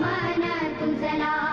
मन तु जना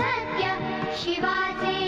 सत्य शिवाचे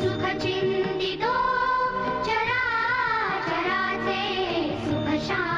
सुखचिंतितो चराचराचे सुखशा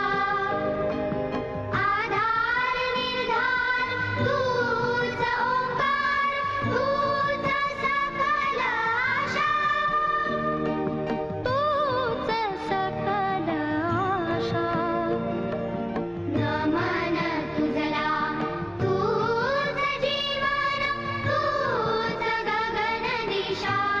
shine.